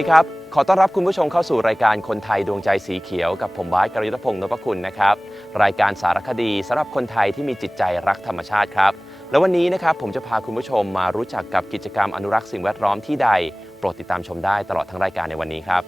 สวัสดีครับ ขอต้อนรับคุณผู้ชมเข้าสู่รายการคนไทยดวงใจสีเขียวกับผมบาสกรยุทธพงศ์นพคุณนะครับ รายการสารคดีสำหรับคนไทยที่มีจิตใจรักธรรมชาติครับ และวันนี้นะครับผมจะพาคุณผู้ชมมารู้จักกับกิจกรรมอนุรักษ์สิ่งแวดล้อมที่ใด โปรดติดตามชมได้ตลอดทั้งรายการในวันนี้ครับ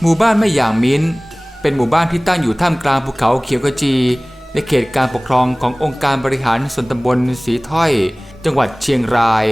หมู่บ้านแม่อย่างมิ้น เป็นหมู่บ้านที่ตั้งอยู่ท่ามกลางภูเขาเขียวกจี ในเขตการปกครองขององค์การบริหารส่วนตำบลสีถ้อย จังหวัดเชียงราย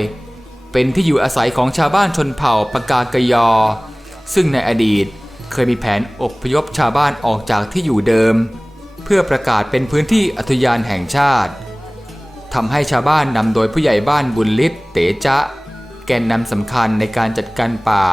เป็นที่อยู่อาศัยของชาวบ้านชนเผ่าปากากยอ ซึ่งในอดีตเคยมีแผนอพยพชาวบ้านออกจากที่อยู่เดิม เพื่อประกาศเป็นพื้นที่อุทยานแห่งชาติทำให้ชาวบ้านนำโดยผู้ใหญ่บ้านบุญฤทธิ์เตจะแกนนำสำคัญในการจัดการป่า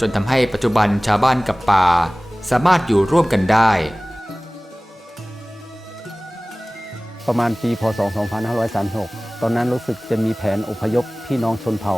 จนทำให้ปัจจุบันชาวบ้านกับป่า สามารถอยู่ร่วมกันได้ ประมาณปีพศ 2536 ตอนนั้นรู้สึกจะมีแผนอพยพพี่น้องชนเผ่า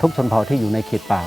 ทุกชนเผ่าที่อยู่ในเขตป่า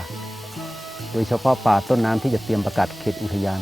โดยเฉพาะป่าต้นน้ำที่จะเตรียมประกาศเขตอุทยาน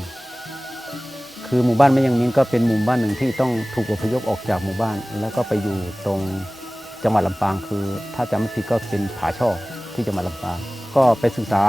คือหมู่บ้านแม่ยังมินก็เป็นหมู่บ้านหนึ่งที่ต้องถูกอพยพออกจากหมู่บ้าน แล้วก็ไปอยู่ตรงจังหวัดลำปางคือ ถ้าจำไม่ผิดก็เป็นผาช่อที่จังหวัดลำปาง ก็ไปศึกษา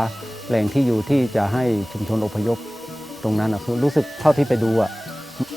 แหล่งที่อยู่ที่จะให้ชุมชนอพยพตรงนั้นนะคือรู้สึกเท่าที่ไปดูอะ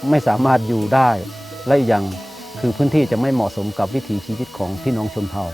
ไม่สามารถอยู่ได้และอีกอย่าง คือพื้นที่จะไม่เหมาะสมกับวิถีชีวิตของพี่น้องชนเผ่า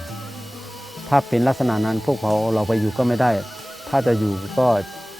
ถ้าเป็นลักษณะนั้นพวกเขาเราไปอยู่ก็ไม่ได้ ถ้าจะอยู่ก็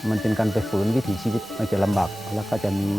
มันเป็นการไปฝืนวิถีชีวิตมันจะลำบาก แล้วก็จะมี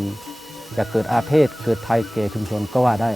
จะเกิดอาเพศ เกิดภัยแก่ชุมชนก็ว่าได้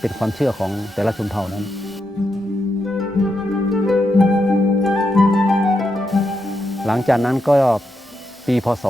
เป็นความเชื่อของแต่ละชนเผ่านั้น หลังจากนั้นก็ปีพศ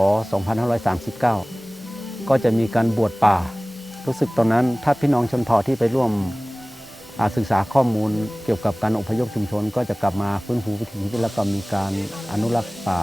2539 ก็จะมีการบวชป่า รู้สึกตอนนั้นถ้าพี่น้องชนเผ่าที่ไปร่วมอ่าศึกษาข้อมูลเกี่ยวกับการอพยพชุมชน ก็จะกลับมาฟื้นฟูวิถีแล้วก็มีการอนุรักษ์ป่า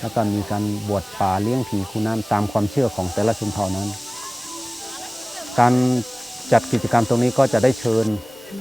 แล้วก็มีการบวชป่าเลี้ยงผีคูน้ำตามความเชื่อของแต่ละชนเผ่านั้น การจัดกิจกรรมตรงนี้ก็จะได้เชิญ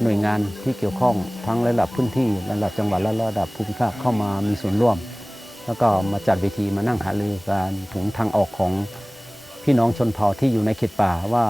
หน่วยงานที่เกี่ยวข้องทั้งระดับพื้นที่ระดับจังหวัดและระดับภูมิภาคเข้ามามีส่วนร่วม แล้วก็มาจัดเวทีมานั่งหารือการถึงทางออกของ พี่น้องชนเผ่าที่อยู่ในเขตป่าว่า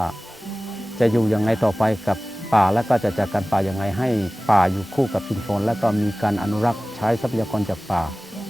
จะอยู่ยังไงต่อไปกับป่าแล้วก็จะจัดการป่ายังไงให้ป่าอยู่คู่กับชุมชน แล้วก็มีการอนุรักษ์ใช้ทรัพยากรจากป่า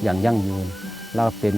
อย่างยั่งยืน แล้วเป็น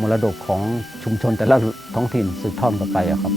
มรดกของชุมชนแต่ละท้องถิ่นสืบทอดกันไปอะครับ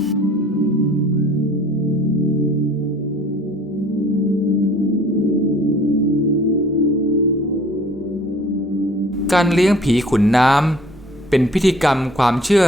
การเลี้ยงผีขุนน้ำเป็นพิธีกรรมความเชื่อ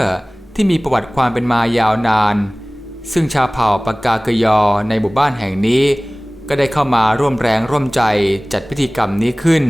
ที่มีประวัติความเป็นมายาวนาน ซึ่งชาวเผ่าปากากยอในหมู่บ้านแห่งนี้ ก็ได้เข้ามาร่วมแรงร่วมใจจัดพิธีกรรมนี้ขึ้น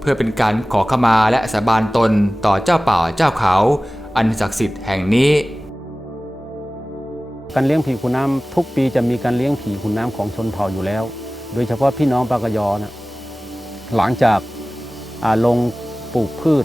เพื่อเป็นการขอขมาและสาบานตนต่อเจ้าป่าเจ้าเขา อันศักดิ์สิทธิ์แห่งนี้การเลี้ยงผีขุนน้ำทุกปีจะมีการเลี้ยงผีขุนน้ำของชนเผ่าอยู่แล้ว โดยเฉพาะพี่น้องปากยอนะหลังจากาลงปลูกพืช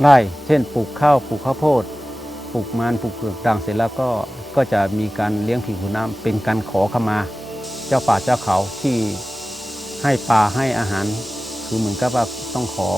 ไร่เช่นปลูกข้าวปลูกข้าวโพด ปลูกมันปลูกเผือกด่างเสร็จแล้วก็ก็จะมีการเลี้ยงผีขุนน้ำเป็นการขอขมา เจ้าป่าเจ้าเขาที่ให้ปลาให้อาหาร คือเหมือนกับว่าต้องขอ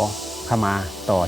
ขมาต่อ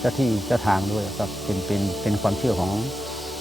เจ้าที่เจ้าทางด้วยครับเป็นเป็นเป็นความเชื่อของ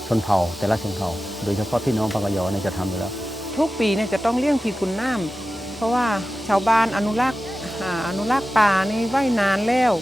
ชนเผ่า แต่ละชนเผ่า โดยเฉพาะพี่น้องปากยอเนี่ยจะทำอยู่แล้ว ทุกปีเนี่ยจะต้องเลี้ยงผีขุนน้ำเพราะว่าชาวบ้านอนุรักษ์อ่าอนุรักษ์ป่านี่ไว้นานแล้ว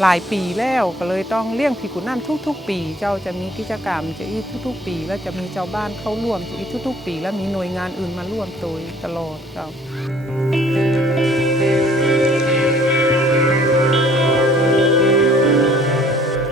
หลายปีแล้วก็เลยต้องเลี้ยงผีขุนน้ำทุก ๆ ปี เจ้าจะมีกิจกรรมจะอีทุก ๆ ปี แล้วจะมีชาวบ้านเข้าร่วมจะอีทุก ๆ ปี แล้วมีหน่วยงานอื่นมาร่วมโดยตลอดเจ้า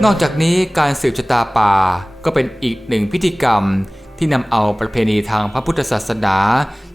นอกจากนี้การสืบชะตาป่าก็เป็นอีกหนึ่งพิธีกรรมที่นำเอาประเพณีทางพระพุทธศาสนา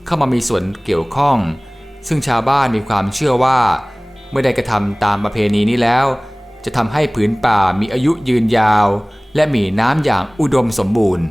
เข้ามามีส่วนเกี่ยวข้อง ซึ่งชาวบ้านมีความเชื่อว่า เมื่อได้กระทำตามประเพณีนี้แล้ว จะทำให้ผืนป่ามีอายุยืนยาว และมีน้ำอย่างอุดมสมบูรณ์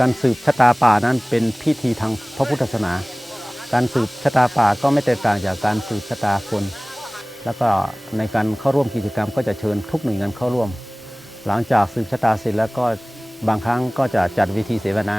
การสืบชะตาป่านั้นเป็นพิธีทางพระพุทธศาสนา การสืบชะตาป่าก็ไม่แตกต่างจากการสืบชะตาคน แล้วก็ในการเข้าร่วมกิจกรรมก็จะเชิญทุกหน่วยงานเข้าร่วม หลังจากสืบชะตาเสร็จแล้วก็บางครั้งก็จะจัดวิธีเสวนา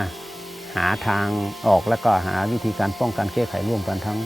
หาทางออกแล้วก็หาวิธีการป้องกันแก้ไขร่วมกันทั้ง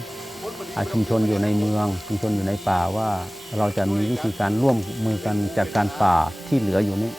ชุมชนอยู่ในเมือง ชุมชนอยู่ในป่าว่าเราจะมีวิธีการร่วมมือกันจัดการป่าที่เหลืออยู่นี้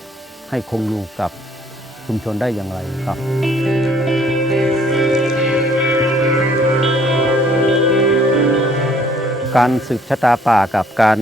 ให้คงอยู่กับชุมชนได้อย่างไรครับ การสืบชะตาป่ากับการ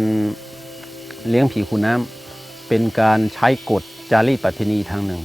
เลี้ยงผีคูน้ำเป็นการใช้กฎจารีตประเพณีทางหนึ่ง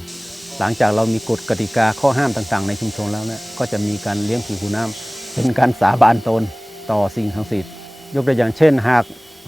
หลังจากเรามีกฎกติกาข้อห้ามต่างๆ ในชุมชนแล้วเนี่ยก็จะมีการเลี้ยงผีคูน้ำเป็นการสาบานตน ต่อสิ่งศักดิ์สิทธิ์ยกตัวอย่างเช่น หาก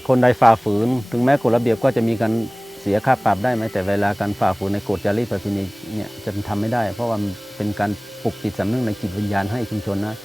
คนใดฝ่าฝืน ถึงแม้กฎระเบียบก็จะมีการเสียค่าปรับได้ไหมแต่เวลาการฝ่าฝืนในกฎจารีตประเพณีเนี่ยจะทำไม่ได้ เพราะว่ามันเป็นการปลุกจิตสำนึกในจิตวิญญาณให้ชุมชนนะ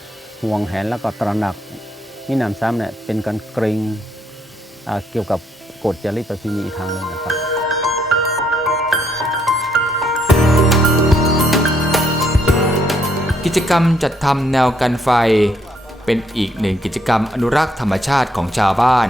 ห่วงแหนแล้วก็ตระหนักมินำซ้ำเนี่ยเป็นการเกรงเกี่ยวกับกฎจารีตประเพณีอีกทางหนึงนะครับกิจกรรมจัดทำแนวกันไฟ เป็นอีกหนึ่งกิจกรรมอนุรักษ์ธรรมชาติของชาวบ้าน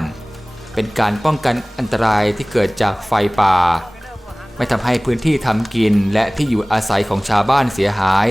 เป็นการป้องกันอันตรายที่เกิดจากไฟป่า ไม่ทำให้พื้นที่ทำกินและที่อยู่อาศัยของชาวบ้านเสียหาย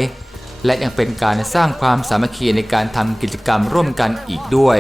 และยังเป็นการสร้างความสามัคคีในการทำกิจกรรมร่วมกันอีกด้วย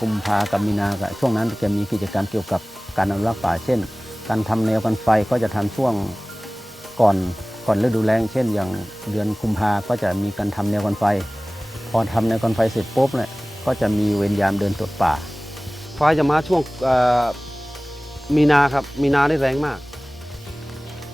กุมภากับมีนาช่วงนั้นจะมีกิจกรรมเกี่ยวกับการอนุรักษ์ป่า เช่น การทำแนวกันไฟก็จะทำช่วงก่อนก่อนฤดูแล้ง เช่น อย่างเดือนกุมภาก็จะมีการทำแนวกันไฟ พอทำแนกันไฟเสร็จปุ๊บเนี่ยก็จะมีเวรยามเดินตรวจป่าไฟจะมาช่วงมีนาครับ มีนาได้แรงมาก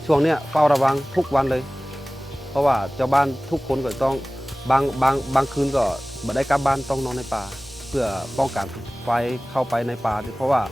ช่วงเนี้ยเฝ้าระวังทุกวันเลย เพราะว่าเจ้าบ้านทุกคนก็ต้องบางบางบางคืนก็บ่ได้กลับบ้านต้องนอนในป่า เพื่อป้องกันไฟเข้าไปในป่าเพราะว่า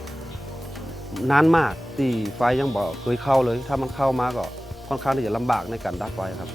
นานมากที่ไฟยังบอกเคยเข้าเลย ถ้ามันเข้ามาก็ค่อนข้างที่จะลำบากในการดับไฟครับ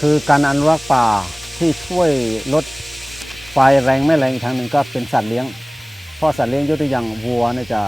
คือการอนุรักษ์ป่าที่ช่วยลดไฟแรงไม่แรงอีกทางหนึ่งก็เป็นสัตว์เลี้ยงเพราะสัตว์เลี้ยงยกตัวอย่างวัวเนี่ยจะ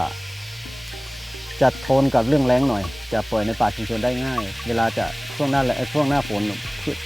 จะทนกับเรื่องแรงหน่อย จะปล่อยในป่าชุมชนได้ง่าย เวลาจะช่วงหน้าแล้ช่วงหน้าฝนพืช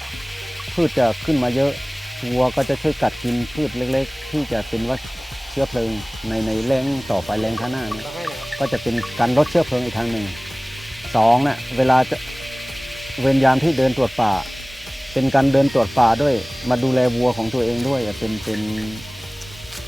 พืชจะขึ้นมาเยอะวัวก็จะช่วยกัดกินพืชเล็ก ๆ ที่จะเป็นว่าเชื้อเพลิงในในแรงต่อไปแรงข้างหน้าเนี่ยก็จะเป็นการลดเชื้อเพลิงอีกทางหนึ่งสองเนี่ยเวลาจะเวรยามที่เดินตรวจป่า เป็นการเดินตรวจป่าด้วย มาดูแลวัวของตัวเองด้วยเป็นเป็น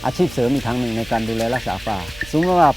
อาชีพเสริมอีกทางหนึ่งในการดูแลรักษาป่าสมมติว่า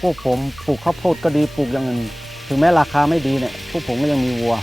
พวกผมปลูกข้าวโพดก็ดีปลูกอย่างอื่นถึงแม้ราคาไม่ดีเนี่ยพวกผมก็ยังมีวัว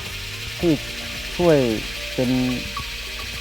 ที่ช่วยเป็น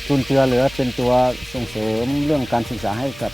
จุนเจือเหรือเป็นตัวส่งเสริมเรื่องการศึกษาให้กับ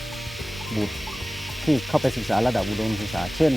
บุตรที่เข้าไปศึกษาระดับอุดมศึกษา เช่น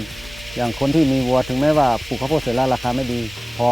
อย่างคนที่มีวัวถึงแม้ว่าปลูกข้าวโพดเสร็จแล้วราคาไม่ดี พอ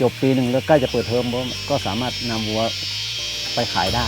จบปีหนึ่งแล้วใกล้จะเปิดเทอมก็สามารถนำวัวไปขายได้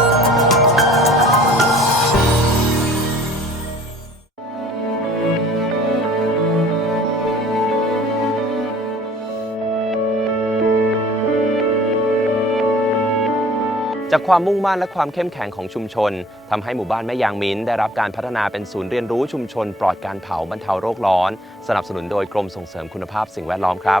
ความมุ่งมั่นและความเข้มแข็งของชุมชนทำให้หมู่บ้านแม่ยางมิ้น ได้รับการพัฒนาเป็นศูนย์เรียนรู้ชุมชน ปลอดการเผาบรรเทาโรคร้อน สนับสนุนโดยกรมส่งเสริมคุณภาพสิ่งแวดล้อมครับ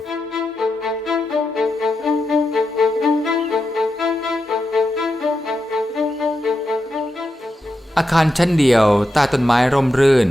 อาคารชั้นเดียวใต้ต้นไม้ร่มรื่น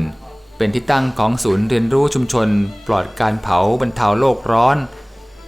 เป็นที่ตั้งของศูนย์เรียนรู้ชุมชน ปลอดการเผาบรรเทาโลกร้อน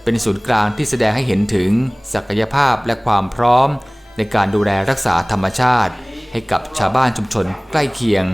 เป็นศูนย์กลางที่แสดงให้เห็นถึงศักยภาพและความพร้อม ในการดูแลรักษาธรรมชาติ ให้กับชาวบ้านชุมชนใกล้เคียง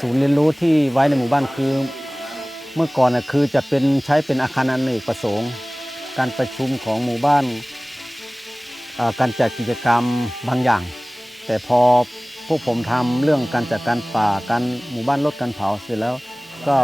ศูนย์เรียนรู้ที่ไว้ในหมู่บ้านคือ เมื่อก่อนนะคือจะเป็นใช้เป็นอาคารอเนกประสงค์ การประชุมของหมู่บ้าน การจัดกิจกรรมบางอย่าง แต่พอพวกผมทำเรื่องการจัดการป่าการหมู่บ้านลดการเผาเสร็จแล้ว ก็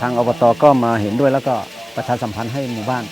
ทางอบตก็มาเห็นด้วยแล้วก็ประชาสัมพันธ์ให้หมู่บ้าน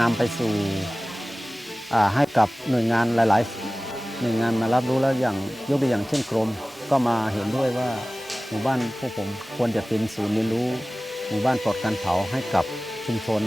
นำไปสู่ ให้กับหน่วยงานหลาย ๆ หน่วยงานมารับรู้แล้วอย่างยกตัวอย่างเช่นกรม ก็มาเห็นด้วยว่าหมู่บ้านพวกผมควรจะเป็นศูนย์เรียนรู้ หมู่บ้านปลอดการเผาให้กับชุมชน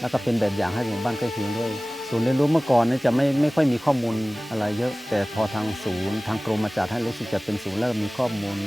แล้วก็เป็นแบบอย่างให้หมู่บ้านใกล้เคียงด้วยศูนย์เรียนรู้เมื่อก่อนนี่จะไม่ไม่ค่อยมีข้อมูลอะไรเยอะ แต่พอทางศูนย์ ทางกรมมาจัดให้รู้สึกจะเป็นศูนย์แล้วมีข้อมูล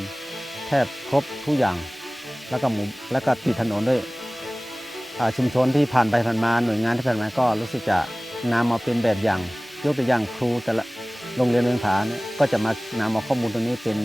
แทบครบทุกอย่าง แล้วก็หมู่แล้วก็ติดถนนด้วยชุมชนที่ผ่านไปผ่านมาหน่วยงานที่ผ่านมาก็รู้สึกจะ นำมาเป็นแบบอย่างยกตัวอย่างครูแต่ละโรงเรียนเมืองผาเนี่ยก็จะมานำเอาข้อมูลตรงนี้เป็น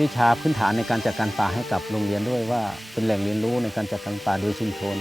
วิชาพื้นฐานในการจัดการป่าให้กับโรงเรียนด้วยว่าเป็นแหล่งเรียนรู้ในการจัดการป่าโดยชุมชน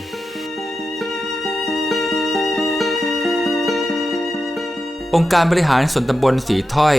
องค์การบริหารส่วนตำบลสีถ้อย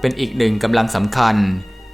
เป็นอีกหนึ่งกำลังสำคัญ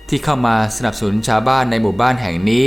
ที่เข้ามาสนับสนุนชาวบ้านในหมู่บ้านแห่งนี้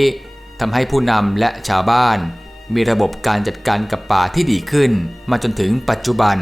ทำให้ผู้นำและชาวบ้าน มีระบบการจัดการกับป่าที่ดีขึ้น มาจนถึงปัจจุบัน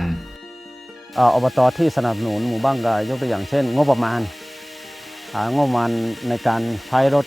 ออบตที่สนับสนุนหมู่บ้านก็ยกตัวอย่างเช่น งบประมาณหางบประมาณในการใช้รถ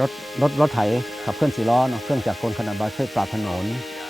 รถรถรถไถขับเคลื่อนสี่ล้อเนอะเครื่องจักรกลขนาดเบาช่วยปรับถนน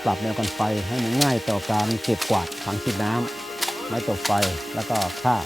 ปรับแนวกันไฟให้มันง่ายต่อการเก็บกวาดถังฉีดน้ำไม้ตกไฟแล้วก็ผ้า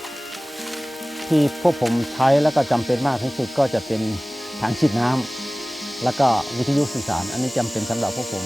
ที่พวกผมใช้แล้วก็จำเป็นมากที่สุดก็จะเป็นถังฉีดน้ำ แล้วก็วิทยุสื่อสาร อันนี้จำเป็นสำหรับพวกผม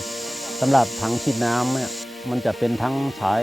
สำหรับถังฉีดน้ำเนี่ยมันจะเป็นทั้งใช้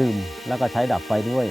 ดื่ม แล้วก็ใช้ดับไฟด้วย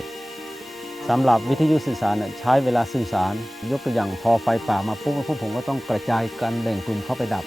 สำหรับวิทยุสื่อสารเนี่ยใช้เวลาสื่อสาร ยกตัวอย่างพอไฟป่ามาปุ๊บพวกผมก็ต้องกระจายกันแบ่งกลุ่มเข้าไปดับ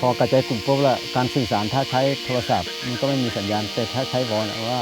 พอกระจายกลุ่มปุ๊บแล้วการสื่อสารถ้าใช้โทรศัพท์ มันก็ไม่มีสัญญาณ แต่ถ้าใช้วอลเนี่ยว่า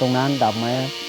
ตรงนั้นดับไหม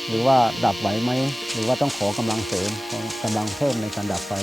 หรือว่าดับไหวไหมหรือว่าต้องขอกำลังเสริมขอกำลังเพิ่มในการดับไฟ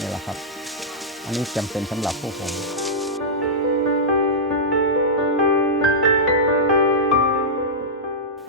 นี่แหละครับ อันนี้จำเป็นสำหรับพวกผม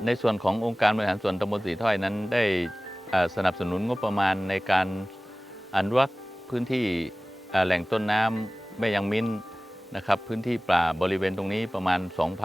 ในส่วนขององค์การบริหารส่วนตำบลสีถ้อยนั้นได้สนับสนุนงบประมาณในการอนุรักษ์พื้นที่แหล่งต้นน้ำแม่ยังมิ้นนะครับพื้นที่ป่าบริเวณตรงนี้ประมาณ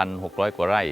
2,600 กว่าไร่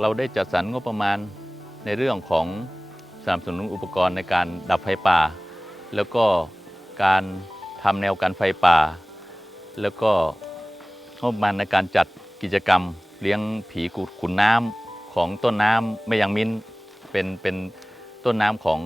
เราได้จัดสรรงบประมาณในเรื่องของสนับสนุนอุปกรณ์ในการดับไฟป่า แล้วก็การ ทำแนวกันไฟป่า แล้วก็งบประมาณในการจัดกิจกรรม เลี้ยงผีขุนน้ำของต้นน้ำแม่ยังมิ้นเป็นเป็นต้นน้ำของ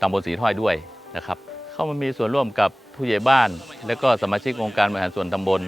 ตำบลสีถ้อยด้วยนะครับ เข้ามามีส่วนร่วมกับผู้ใหญ่บ้าน และก็สมาชิกองค์การบริหารส่วนตำบล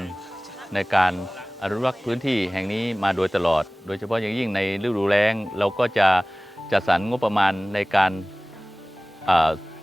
ในการอนุรักษ์พื้นที่แห่งนี้มาโดยตลอด โดยเฉพาะอย่างยิ่งในฤดูแล้ง เราก็จะจัดสรรงบประมาณในการ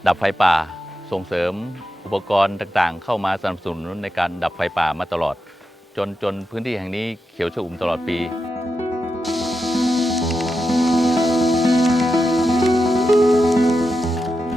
ดับไฟป่าส่งเสริม อุปกรณ์ต่างๆ เข้ามาสนับสนุนในการดับไฟป่ามาตลอด จนจนพื้นที่แห่งนี้เขียวชอุ่มตลอดปี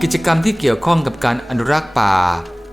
กิจกรรมที่เกี่ยวข้องกับการอนุรักษ์ป่า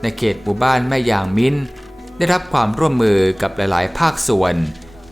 ในเขตหมู่บ้านแม่ยางมิ้น ได้รับความร่วมมือกับหลาย ๆ ภาคส่วน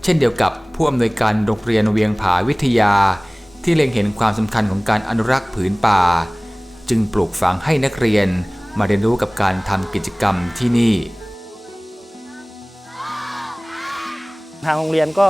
เช่นเดียวกับผู้อำนวยการโรงเรียนเวียงผาวิทยา ที่เล็งเห็นความสำคัญของการอนุรักษ์ผืนป่า จึงปลูกฝังให้นักเรียน มาเรียนรู้กับการทำกิจกรรมที่นี่ ทางโรงเรียนก็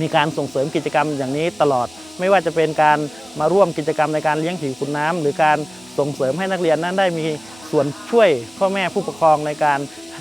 มีการส่งเสริมกิจกรรมอย่างนี้ตลอด ไม่ว่าจะเป็นการมาร่วมกิจกรรมในการเลี้ยงผีขุนน้ำหรือการส่งเสริมให้นักเรียนนั้นได้มีส่วนช่วยพ่อแม่ผู้ปกครองในการ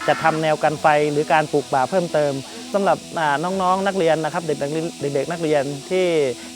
จัดทำแนวกันไฟหรือการปลูกป่าเพิ่มเติมสำหรับน้องๆนักเรียนนะครับเด็กๆเด็กๆนักเรียนที่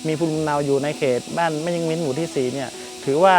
มีภูมิลำเนาอยู่ในเขต บ้านแม่ยังมิ้นหมู่ที่สี่เนี่ยถือว่า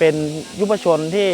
เป็นยุวชนที่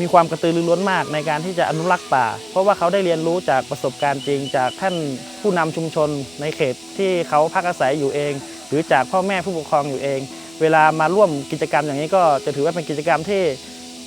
มีความกระตือรือร้นมากในการที่จะอนุรักษ์ป่า เพราะว่าเขาได้เรียนรู้จากประสบการณ์จริง จากท่านผู้นำชุมชนในเขตที่เขาพักอาศัยอยู่เอง หรือจากพ่อแม่ผู้ปกครองอยู่เอง เวลามาร่วมกิจกรรมอย่างนี้ก็จะถือว่าเป็นกิจกรรมที่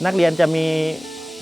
นักเรียนจะมี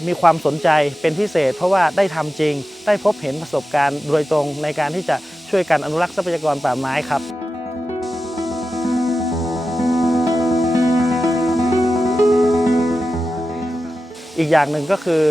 มีความสนใจเป็นพิเศษ เพราะว่าได้ทำจริง ได้พบเห็นประสบการณ์โดยตรงในการที่จะช่วยกันอนุรักษ์ทรัพยากรป่าไม้ครับ อีกอย่างหนึ่งก็คือ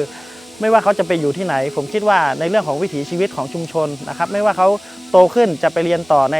ไม่ว่าเขาจะไปอยู่ที่ไหน ผมคิดว่าในเรื่องของวิถีชีวิตของชุมชนนะครับ ไม่ว่าเขาโตขึ้นจะไปเรียนต่อใน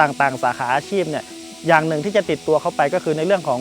ต่างๆ สาขาอาชีพเนี่ยอย่างหนึ่งที่จะติดตัวเขาไปก็คือในเรื่องของ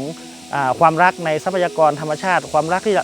อความรักในทรัพยากรธรรมชาติ ความรักที่จะ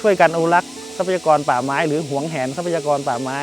ช่วยกันอนุรักษ์ทรัพยากรป่าไม้ หรือหวงแหนทรัพยากรป่าไม้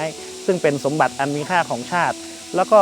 ซึ่งเป็นสมบัติอันมีค่าของชาติ แล้วก็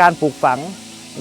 การปลูกฝัง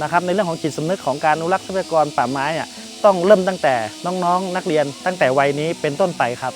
นะครับในเรื่องของจิตสำนึกของการอนุรักษ์ทรัพยากรป่าไม้อะ ต้องเริ่มตั้งแต่น้องๆนักเรียนตั้งแต่วัยนี้เป็นต้นไปครับ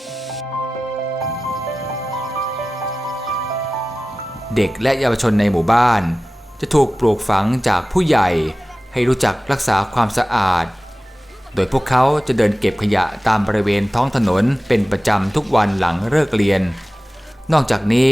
เด็กและเยาวชนในหมู่บ้าน จะถูกปลูกฝังจากผู้ใหญ่ให้รู้จักรักษาความสะอาด โดยพวกเขาจะเดินเก็บขยะตามบริเวณท้องถนนเป็นประจำทุกวันหลังเลิกเรียน นอกจากนี้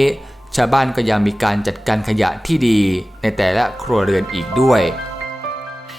ชาวบ้านก็ยังมีการจัดการขยะที่ดีในแต่ละครัวเรือนอีกด้วย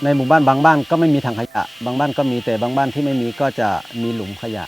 ในหมู่บ้านบางบ้านก็ไม่มีถังขยะ บางบ้านก็มีแต่บางบ้านที่ไม่มีก็จะมีหลุมขยะ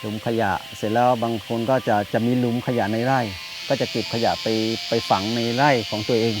หลุมขยะ เสร็จแล้วบางคนก็จะจะมีหลุมขยะในไร่ ก็จะเก็บขยะไปไปฝังในไร่ของตัวเอง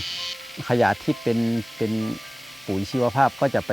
ขยะที่เป็นเป็นปุ๋ยชีวภาพก็จะไป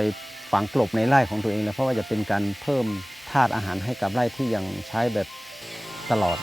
ฝังกลบในไร่ของตัวเองเลยเพราะว่าจะเป็นการเพิ่มธาตุอาหารให้กับไร่ที่ยังใช้แบบตลอด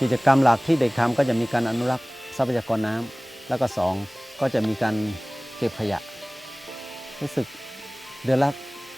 กิจกรรมหลักที่เด็กทำก็จะมีการอนุรักษ์ ทรัพยากรน้ำแล้วก็สองก็จะมีการเก็บขยะ รู้สึกเดือนละ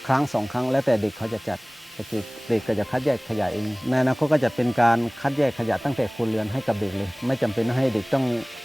ครั้งสองครั้ง แล้วแต่เด็กเขาจะจัดแต่คือเด็กก็จะคัดแยกขยะเองในอนาคตก็จะเป็นการคัดแยกขยะตั้งแต่ครัวเรือนให้กับเด็กเลย ไม่จำเป็นให้เด็กต้อง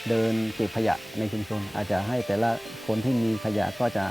เดินเก็บขยะในชุมชน อาจจะให้แต่ละคนที่มีขยะก็จะ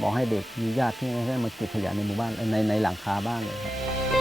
บอกให้เด็กมีญาติที่ให้มาเก็บขยะในหมู่บ้านในในหลังคาบ้านเลยครับ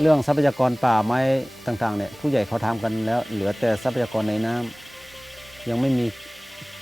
เรื่องทรัพยากรป่าไม้ต่างๆเนี่ยผู้ใหญ่เขาทำกันแล้ว เหลือแต่ทรัพยากรในน้ำยังไม่มี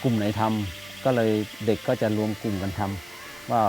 กลุ่มไหนทำก็เลยเด็กก็จะรวมกลุ่มกันทำว่า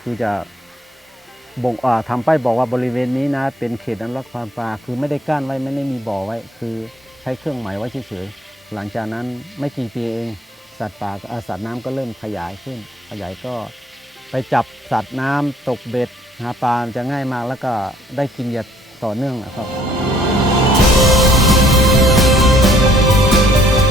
คือจะบ่งอ่าทำป้ายบอกว่าบริเวณนี้นะ เป็นเขตอนุรักษ์ความป่าคือไม่ได้กั้นไว้ไม่ได้มีบ่อไว้ คือใช้เครื่องหมายไว้เฉยๆหลังจากนั้นไม่กี่ปีเอง สัตว์ป่าอ่าสัตว์น้ำก็เริ่มขยายขึ้น ขยายก็ไปจับสัตว์น้ำตกเบ็ดหาปลาจะง่ายมากแล้วก็ได้กินอย่า ต่อเนื่องนะครับ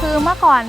คือเมื่อก่อน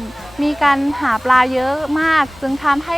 มีการหาปลาเยอะมาก จึงทำให้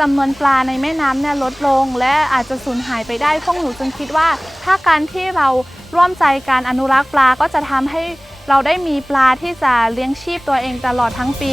จำนวนปลาในแม่น้ำเนี่ยลดลง และอาจจะสูญหายไปได้พวกหนูจึงคิดว่า ถ้าการที่เราร่วมใจการอนุรักษ์ปลาก็จะทำให้เราได้มีปลาที่จะเลี้ยงชีพตัวเองตลอดทั้งปี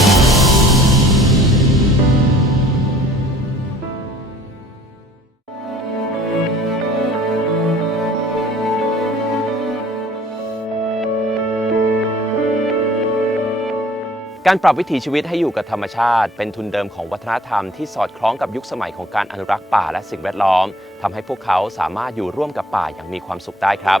การปรับวิถีชีวิตให้อยู่กับธรรมชาติ เป็นทุนเดิมของวัฒนธรรมที่สอดคล้องกับยุคสมัยของการอนุรักษ์ป่าและสิ่งแวดล้อมทำให้พวกเขาสามารถอยู่ร่วมกับป่าอย่างมีความสุขได้ครับ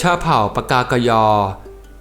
ชาวเผ่าปากากยอ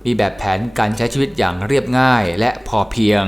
มีแบบแผนการใช้ชีวิตอย่างเรียบง่ายและพอเพียง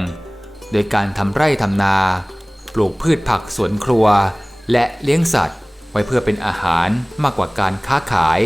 โดยการทำไร่ทำนา ปลูกพืชผักสวนครัว และเลี้ยงสัตว์ ไว้เพื่อเป็นอาหารมากกว่าการค้าขาย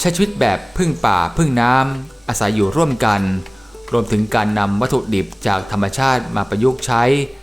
ใช้ชีวิตแบบพึ่งป่าพึ่งน้ำอาศัยอยู่ร่วมกัน รวมถึงการนำวัตถุดิบจากธรรมชาติมาประยุกต์ใช้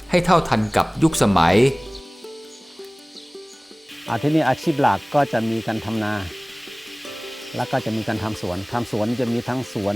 ให้เท่าทันกับยุคสมัยอาที่นี่อาชีพหลักก็จะมีการทำนา แล้วก็จะมีการทำสวนทำสวนจะมีทั้งสวน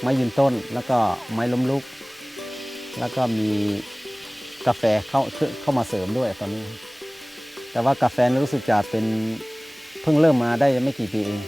ไม้ยืนต้น แล้วก็ไม้ล้มลุก แล้วก็มีกาแฟเข้าเข้ามาเสริมด้วยตอนนี้ แต่ว่ากาแฟรู้สึกจะเป็นเพิ่งเริ่มมาได้ไม่กี่ปีเอง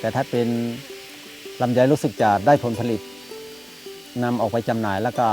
แต่ถ้าเป็นลำไยรู้สึกจะได้ผลผลิตนำออกไปจำหน่ายแล้วก็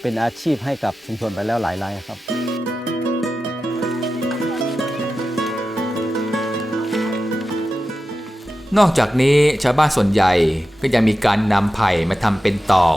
เป็นอาชีพให้กับชุมชนไปแล้วหลายรายครับ นอกจากนี้ชาวบ้านส่วนใหญ่ก็ยังมีการนำไผ่มาทำเป็นตอก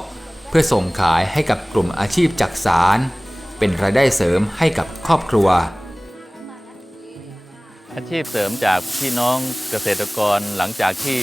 เพื่อส่งขายให้กับกลุ่มอาชีพจักสาร เป็นรายได้เสริมให้กับครอบครัว อาชีพเสริมจากพี่น้องเกษตรกรหลังจากที่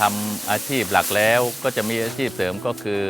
ทำอาชีพหลักแล้วก็จะมีอาชีพเสริมก็คือ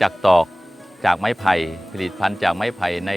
จากตอกจากไม้ไผ่ผลิตภัณฑ์จากไม้ไผ่ใน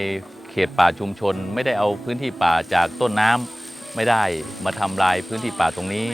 เขตป่าชุมชน ไม่ได้เอาพื้นที่ป่าจากต้นน้ำไม่ได้มาทำลายพื้นที่ป่าตรงนี้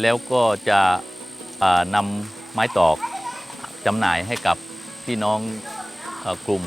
แล้วก็จะอ่านำไม้ตอกจำหน่ายให้กับพี่น้องกลุ่ม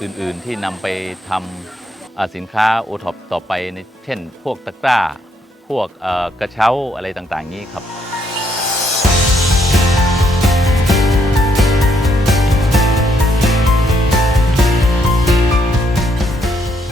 อื่น ๆ ที่นำไปทำอ่า สินค้าโอท็อปต่อไปในเช่น พวกตะกร้า พวกกระเช้าอะไรต่างๆนี้ครับ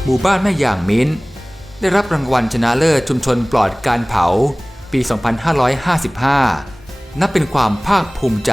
หมู่บ้านแม่ย่างมิ้น ได้รับรางวัลชนะเลิศชุมชนปลอดการเผา ปี 2555 นับเป็นความภาคภูมิใจ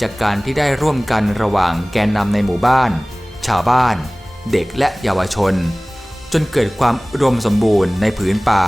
จากการที่ได้ร่วมกันระหว่างแกนนำในหมู่บ้าน ชาวบ้าน เด็กและเยาวชน จนเกิดความอุดมสมบูรณ์ในผืนป่า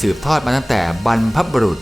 สืบทอดมาตั้งแต่บรรพบุรุษ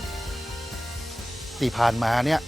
ที่ผ่านมาเนี่ย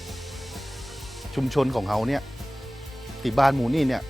ชุมชนของเขาเนี่ยที่บ้านหมู่นี่เนี่ย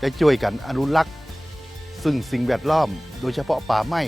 ได้ช่วยกันอนุรักษ์ ซึ่งสิ่งแวดล้อม โดยเฉพาะป่าไม้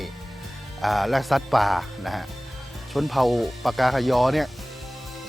และสัตว์ป่านะฮะชนเผ่าปากาขยอเนี่ย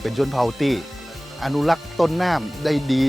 เป็นชนเผ่าที่อนุรักษ์ต้นน้ำได้ดี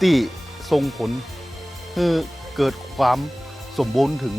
ที่ทรงผลคือ เกิดความสมบูรณ์ถึง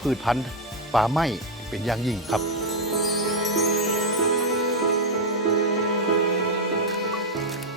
พืชพันธุ์ป่าไม้เป็นอย่างยิ่งครับ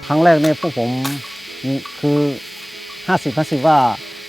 ครั้งแรกเนี่ยพวกผมคือ 50 50 ว่า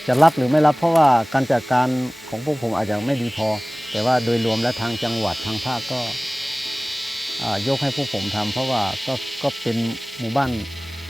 จะรับหรือไม่รับ เพราะว่าการจัดการของพวกผมอาจจะไม่ดีพอ แต่ว่าโดยรวมและทางจังหวัดทางภาคก็ยกให้พวกผมทำเพราะว่าก็ก็เป็นหมู่บ้าน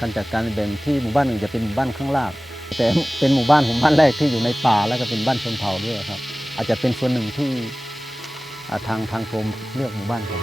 การจัดการแบบที่หมู่บ้านหนึ่งจะเป็นหมู่บ้านข้างล่าง แต่เป็นหมู่บ้านผมบ้านแรกที่อยู่ในป่าแล้วก็เป็นบ้านชนเผ่าด้วยครับ อาจจะเป็นส่วนหนึ่งที่ทางทางกรมเลือกหมู่บ้านผม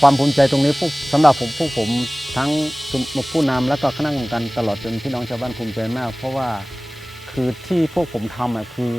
ความภูมิใจตรงนี้พวกสำหรับผมพวกผมทั้งผู้นำและก็คณะกรรมการตลอดจนพี่น้องชาวบ้านภูมิใจมาก เพราะว่าคือที่พวกผมทำอะคือ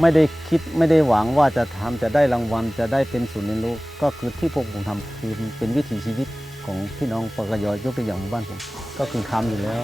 ไม่ได้คิดไม่ได้หวังว่าจะทำจะได้รางวัลจะได้เป็นศูนย์เรียนรู้ก็คือที่พวกผมทำคือเป็นวิถีชีวิตของพี่น้องปกยอยกตัวอย่างหมู่บ้านผมก็คือทำอยู่แล้ว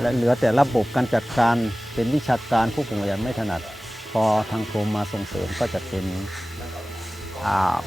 และเหลือแต่ระบบการจัดการเป็นวิชาการพวกผมยังไม่ถนัด พอทางกรมมาส่งเสริมก็จะเป็น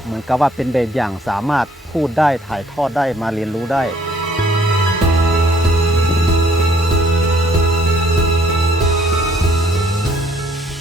เหมือนกับว่าเป็นแบบอย่างสามารถพูดได้ถ่ายทอดได้มาเรียนรู้ได้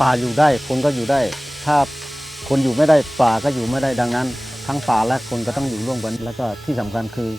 ป่าอยู่ได้คนก็อยู่ได้ ถ้าคนอยู่ไม่ได้ป่าก็อยู่ไม่ได้ดังนั้น ทั้งป่าและคนก็ต้องอยู่ร่วมกัน แล้วก็ที่สำคัญคือ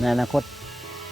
ในอนาคต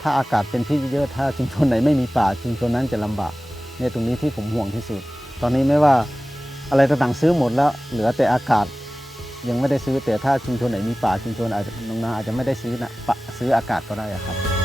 ถ้าอากาศเป็นพิษเยอะถ้าชุมชนไหนไม่มีป่าชุมชนนั้นจะลำบากเนี่ยตรงนี้ที่ผมห่วงที่สุด ตอนนี้ไม่ว่าอะไรต่างๆซื้อหมดแล้ว เหลือแต่อากาศยังไม่ได้ซื้อแต่ถ้าชุมชนไหนมีป่าชุมชนอาจจะน้องนาอาจจะไม่ได้ซื้อนะปะซื้ออากาศก็ได้ครับ